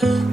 said